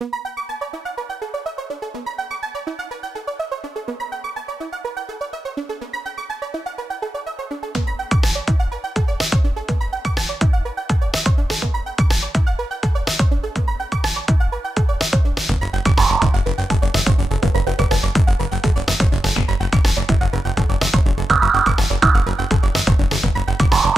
you.